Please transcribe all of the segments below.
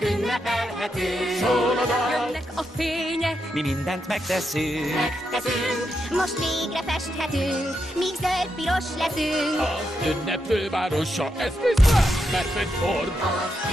ünnepelhetünk. Szól a dal, Jönnek a fények, Mi mindent megteszünk, Megteszünk, most végre festhetünk, míg zöld-piros leszünk. az ünnep fővárosa, ezt nézd mert egy ford.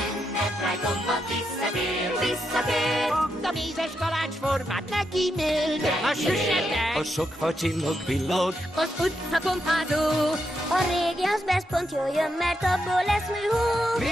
Ünneprájtomban visszatér, visszatér. A mézes kalács formát neki mélne, a süsete. a sok fa csillog, villog, az utca pompázó. A régi az best pont jól jön, mert abból lesz műhó.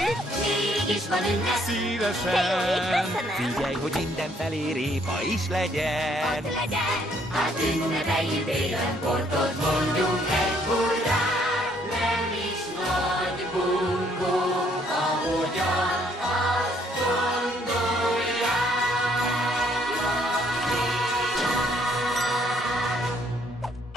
Mégis van ünnep. Jó, Szívesen. köszönöm. figyelj, hogy minden felé répa is legyen. Hadd legyen, hát ünnepeljünk télen, pontot mondjunk egy hurrát, nem is nagy bungó, ahogyan azt gondolják.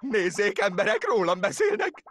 Nézzék, emberek, rólam beszélnek.